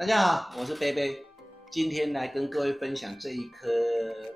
大家好，我是贝贝，今天来跟各位分享这一颗，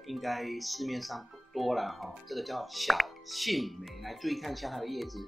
应该市面上不多了哈。这个叫小杏梅，来注意看一下它的叶子，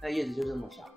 那叶子就这么小，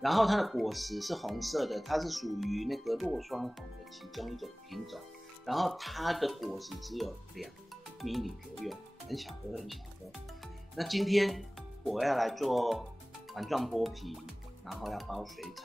然后它的果实是红色的，它是属于那个落霜红的其中一种品种，然后它的果实只有两米米左右，很小颗很小颗。那今天我要来做环状剥皮，然后要包水草。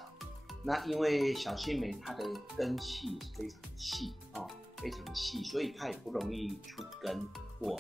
那因为小杏梅它的根系是非常的细哦，非常的细，所以它也不容易出根。我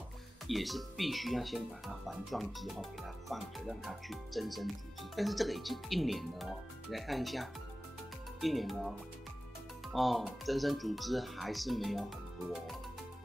也是必须要先把它环状之后给它放着，让它去增生组织。但是这个已经一年了哦，你来看一下，一年了哦，哦，增生组织还是没有很多。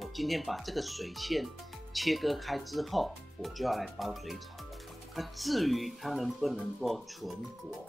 我今天把这个水线切割开之后，我就要来包水草了。那至于它能不能够存活？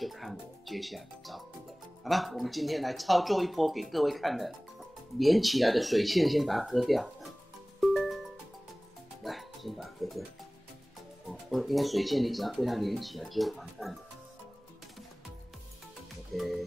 就看我接下来的照顾了，好吧？我们今天来操作一波给各位看的，连起来的水线先把它割掉，来，先把它割掉。哦，不，因为水线你只要被它连起来就完蛋了。OK，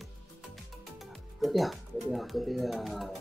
割掉，割掉，割掉，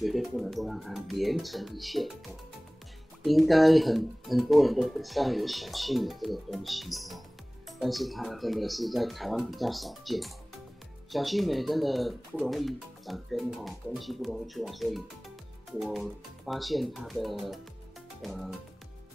绝对不能够让它连成一线。应该很很多人都不知道有小杏的这个东西哦。但是它真的是在台湾比较少见，小西梅真的不容易长根哈，根系不容易出来，所以我发现它的呃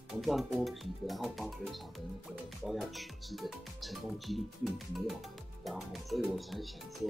环状剥皮，然后包水草的那个高压取汁的成功几率并没有很高哈，所以我才想说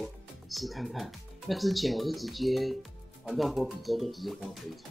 试看看。那之前我是直接环状剥皮之后就直接包水草，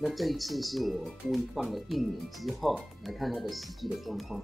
那这一次是我故意放了一年之后来看它的实际的状况，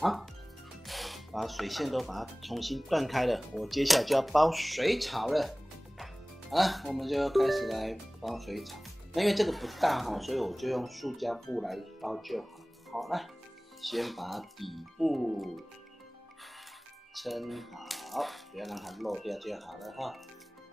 好。把水线都把它重新断开了，我接下来就要包水草了。好了，我们就开始来包水草。那因为这个不大哈，所以我就用塑胶布来包就好。好，来，先把底部撑好，不要让它漏掉就好了哈。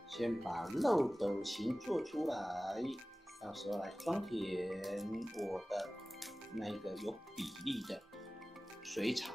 先把漏斗形做出来，到时候来装填我的那个有比例的水草。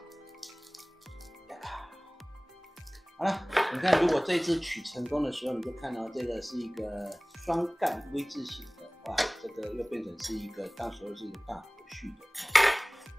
好了，你看，如果这次取成功的时候，你就看到这个是一个双干 V 字形的，哇，这个又变成是一个到时候是一个大火序的。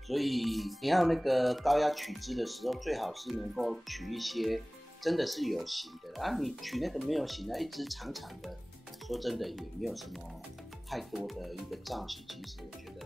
所以你要那个高压取汁的时候，最好是能够取一些真的是有形的啊。你取那个没有形的，一只长长的，说真的也没有什么太多的一个造型，其实我觉得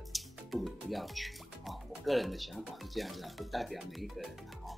不如不要取啊。我个人的想法是这样子，不代表每一个人啊。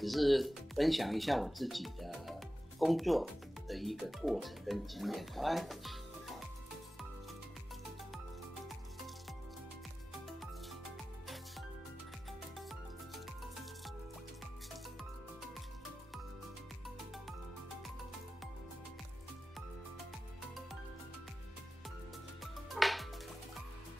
只是分享一下我自己的工作的一个过程跟经验，好来。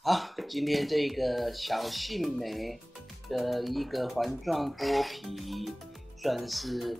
好，今天这个小杏梅。的一个环状剥皮，算是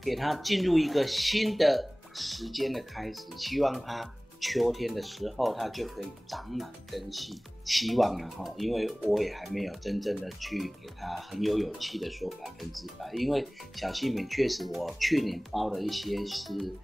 给它进入一个新的时间的开始。希望它秋天的时候，它就可以长满根系。希望了哈，因为我也还没有真正的去给它很有勇气的说百分之百。因为小细米确实，我去年包了一些是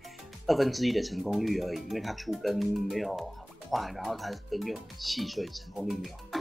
二分之一的成功率而已，因为它出根没有很快，然后它根又很细，所以成功率没有。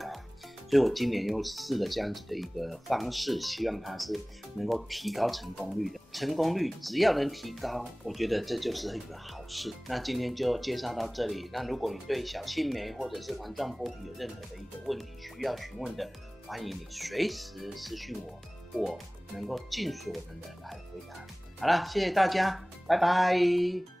所以我今年又试了这样子的一个方式，希望它是能够提高成功率的。成功率只要能提高，我觉得这就是一个好事。那今天就介绍到这里。那如果你对小青梅或者是环状剥皮有任何的一个问题需要询问的，欢迎你随时私讯我，我能够尽所能的来回答。好了，谢谢大家，拜拜。